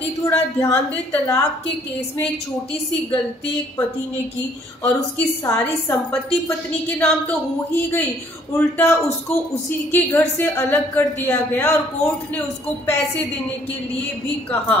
थोड़ा ध्यान दे, तलाक के केस में एक छोटी सी गलती एक पति ने की और उसकी सारी संपत्ति पत्नी के नाम तो हो ही गई। उल्टा उसको उसी के घर से अलग कर दिया गया और कोर्ट ने उसको पैसे देने के लिए भी कहा।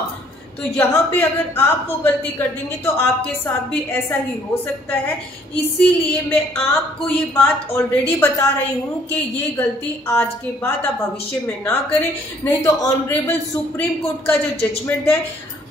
तो यहाँ पे अगर आप वो गलती कर देंगे तो आपके साथ भी ऐसा ही हो सकता है। इसीलिए मैं आपको ये बात ऑलरेडी बता रही हूँ कि ये गलती आज के बाद आप भविष्य में ना करें। नहीं तो ऑनरेबल सुप्रीम कोर्ट का जो जजमेंट है,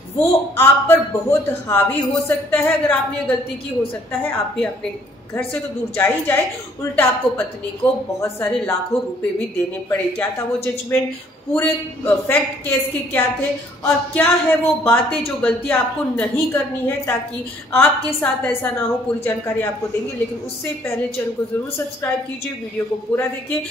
वो आप पर बहुत हावी हो सकता है। अगर आपने ये गलती की, हो सकता है आप भी अपने घर से तो दूर जा ही जाए। उल्टा आपको पत्नी को बहुत सारे लाखों रुपए भी देने पड़े। क्या था वो जजमेंट पूरे फैक्ट केस के क्या थे? और क्या है वो बातें जो गलती आपको नहीं करनी है ताकि आपके साथ ऐसा ना हो? पूरी जानकारी आपको देंगे, लेकिन उससे पहले चैनल को ज़रूर सब्सक्राइब कीजिए। वीडियो को पूरा देखिए।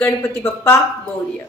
गणपति बप्पा मौर्य।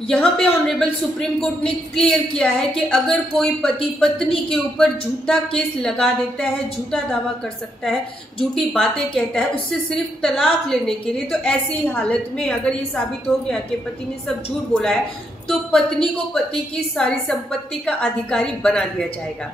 यहाँ पे ऑनरेबल सुप्रीम कोर्ट ने क्लियर किया है कि अगर कोई पति पत्नी के ऊपर झूठा केस लगा देता है, झूठा दावा कर सकता है, झूठी बातें कहता है, उससे सिर्फ़ तलाक लेने के लिए तो ऐसी हालत में अगर ये साबित हो गया कि पति ने सब झूठ बोला है तो पत्नी को पति की सारी संपत्ति का अधिकारी बना दिया जाएगा।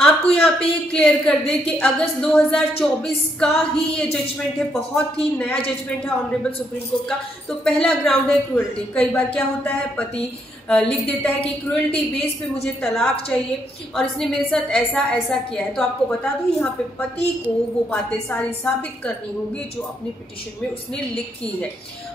आपको यहाँ पे ये क्लियर कर दे कि अगस्त 2024 का ही ये जजमेंट है, बहुत ही नया जजमेंट है ऑनरेबल सुप्रीम कोर्ट का। तो पहला ग्राउंड है क्रुअल्टी कई बार क्या होता है, पति लिख देता है कि क्रुअल्टी बेस पे मुझे तलाक चाहिए और इसने मेरे साथ ऐसा ऐसा किया है। तो आपको बता दू, यहाँ पे पति को वो बातें सारी साबित करनी होगी जो अपनी पिटिशन में उसने लिखी है।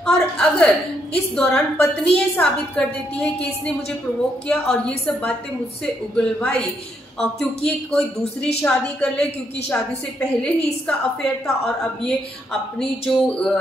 और अगर इस दौरान पत्नी ये साबित कर देती है कि इसने मुझे प्रोवोक किया और ये सब बातें मुझसे उगलवाई क्योंकि कोई दूसरी शादी कर ले, क्योंकि शादी से पहले ही इसका अफेयर था और अब ये अपनी जो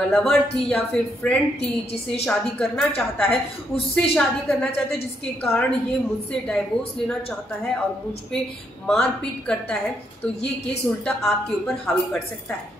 लवर थी या फिर फ्रेंड थी जिसे शादी करना चाहता है, उससे शादी करना चाहता है, जिसके कारण ये मुझसे डाइवोर्स लेना चाहता है और मुझ पर मारपीट करता है तो ये केस उल्टा आपके ऊपर हावी पड़ सकता है।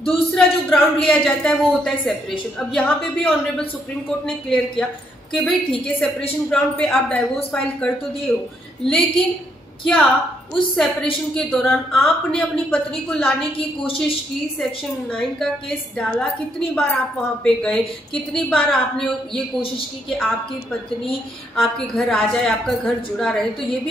दूसरा जो ग्राउंड लिया जाता है वो होता है सेपरेशन अब यहाँ पे भी ऑनरेबल सुप्रीम कोर्ट ने क्लियर किया कि भाई ठीक है सेपरेशन ग्राउंड पे आप डाइवोर्स फ़ाइल कर तो दिए हो, लेकिन क्या उस सेपरेशन के दौरान आपने अपनी पत्नी को लाने की कोशिश की? सेक्शन नाइन का केस डाला। कितनी बार आप वहाँ पे गए? कितनी बार आपने ये कोशिश की कि आपकी पत्नी आपके घर आ जाए, आपका घर जुड़ा रहे? तो ये भी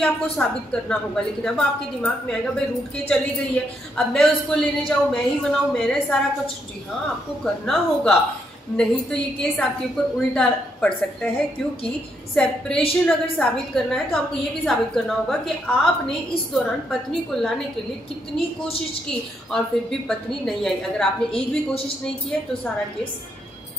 आपको साबित करना होगा। लेकिन अब आपके दिमाग में आएगा, भाई रूट के चली गई है। अब मैं उसको लेने जाऊँ, मैं ही बनाऊँ मेरे सारा कुछ? जी हाँ आपको करना होगा। नहीं तो ये केस आपके ऊपर उल्टा पड़ सकता है, क्योंकि सेपरेशन अगर साबित करना है तो आपको ये भी साबित करना होगा कि आपने इस दौरान पत्नी को लाने के लिए कितनी कोशिश की और फिर भी पत्नी नहीं आई। अगर आपने एक भी कोशिश नहीं की है तो सारा केस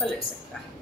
पलट सकता है।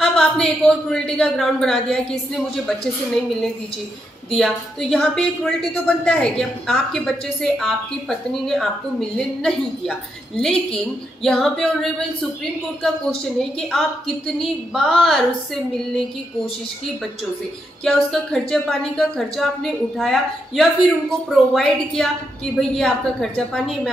अब आपने एक और क्रूलिटी का ग्राउंड बना दिया कि इसने मुझे बच्चे से नहीं मिलने दीजिए दिया। तो यहाँ पे क्रुअल्टी तो बनता है कि आपके बच्चे से आपकी पत्नी ने आपको मिलने नहीं दिया। लेकिन यहाँ पे ऑनरेबल सुप्रीम कोर्ट का क्वेश्चन है कि आप कितनी बार उससे मिलने की कोशिश की बच्चों से? क्या उसका खर्चा पानी का खर्चा आपने उठाया या फिर उनको प्रोवाइड किया कि भाई ये आपका खर्चा पानी है, मैं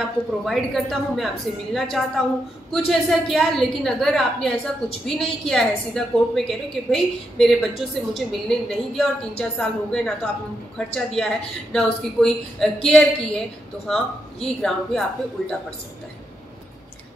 आपको प्रोवाइड करता हूँ, मैं आपसे मिलना चाहता हूँ? कुछ ऐसा किया, लेकिन अगर आपने ऐसा कुछ भी नहीं किया है, सीधा कोर्ट में कह रहे हो कि भाई मेरे बच्चों से मुझे मिलने नहीं दिया और तीन चार साल हो गए ना तो आपने उनको खर्चा दिया है, ना उसकी कोई केयर की है तो हाँ ये ग्राउंड पे आप पे उल्टा पड़ सकता है।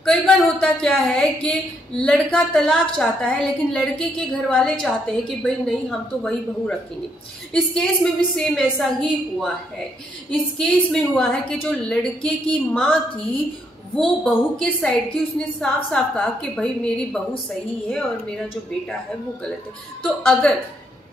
कई बार होता क्या है कि लड़का तलाक चाहता है, लेकिन लड़के के घर वाले चाहते हैं कि भाई नहीं, हम तो वही बहू रखेंगे। इस केस में भी सेम ऐसा ही हुआ है। इस केस में हुआ है कि जो लड़के की माँ थी, वो बहू के साइड की उसने साफ़ साफ़ कहा कि भाई मेरी बहू सही है और मेरा जो बेटा है वो गलत है। तो अगर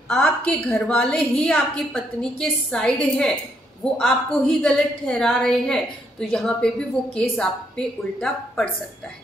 आपके घर वाले ही आपकी पत्नी के साइड हैं। वो आपको ही गलत ठहरा रहे हैं। तो यहाँ पे भी वो केस आप पे उल्टा पड़ सकता है।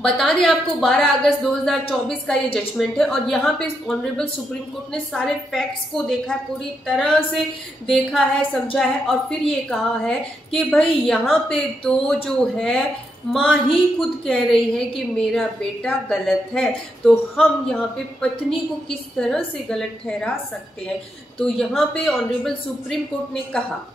बता दें आपको 12 अगस्त 2024 का ये जजमेंट है और यहाँ पे ऑनरेबल सुप्रीम कोर्ट ने सारे फैक्ट्स को देखा है, पूरी तरह से देखा है, समझा है और फिर ये कहा है कि भाई यहाँ पे तो जो है माँ ही खुद कह रही है कि मेरा बेटा गलत है। तो हम यहाँ पे पत्नी को किस तरह से गलत ठहरा सकते हैं? तो यहाँ पे ऑनरेबल सुप्रीम कोर्ट ने कहा,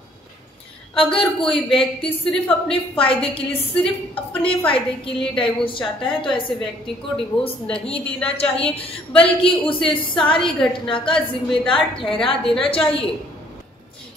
अगर कोई व्यक्ति सिर्फ़ अपने फ़ायदे के लिए, सिर्फ़ अपने फ़ायदे के लिए डाइवोर्स चाहता है तो ऐसे व्यक्ति को डिवोर्स नहीं देना चाहिए, बल्कि उसे सारी घटना का जिम्मेदार ठहरा देना चाहिए।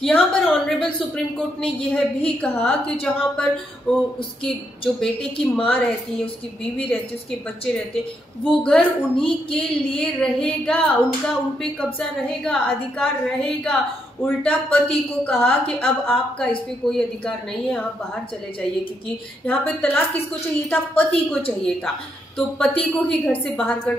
यहाँ पर ऑनरेबल सुप्रीम कोर्ट ने यह भी कहा कि जहाँ पर उसके जो बेटे की माँ रहती है, उसकी बीवी रहती है, उसके बच्चे रहते वो घर उन्हीं के लिए रहेगा। उनका, उन पे कब्जा रहेगा, अधिकार रहेगा। उल्टा पति को कहा कि अब आपका इस पे कोई अधिकार नहीं है, आप बाहर चले जाइए, क्योंकि यहाँ पे तलाक किसको चाहिए था? पति को चाहिए था। तो पति को ही घर से बाहर कर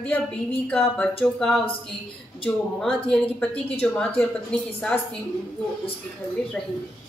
दिया, बीवी का, बच्चों का, उसकी जो माँ थी, यानी कि पति की जो माँ थी और पत्नी की सास थी, वो उसके घर में रहेंगे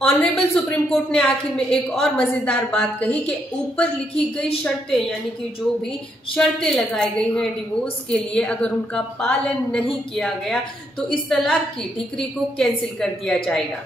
ऑनरेबल सुप्रीम कोर्ट ने आखिर में एक और मज़ेदार बात कही कि ऊपर लिखी गई शर्तें, यानी कि जो भी शर्तें लगाई गई हैं डिवोर्स के लिए, अगर उनका पालन नहीं किया गया तो इस तलाक की डिग्री को कैंसिल कर दिया जाएगा।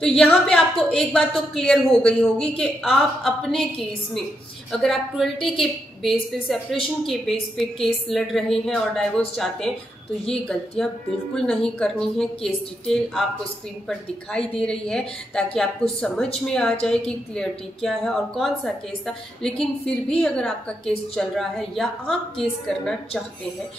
तो यहाँ पे आपको एक बात तो क्लियर हो गई होगी कि आप अपने केस में अगर आप ट्वेल्टी के बेस पे सेपरेशन के बेस पे केस लड़ रहे हैं और डाइवोर्स चाहते हैं तो ये गलतियाँ बिल्कुल नहीं करनी है। केस डिटेल आपको स्क्रीन पर दिखाई दे रही है ताकि आपको समझ में आ जाए कि क्लियरिटी क्या है और कौन सा केस था। लेकिन फिर भी अगर आपका केस चल रहा है या आप केस करना चाहते हैं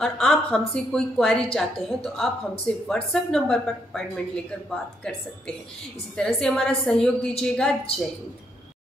और आप हमसे कोई क्वारी चाहते हैं तो आप हमसे व्हाट्सएप नंबर पर अपॉइंटमेंट लेकर बात कर सकते हैं। इसी तरह से हमारा सहयोग दीजिएगा। जय हिंद।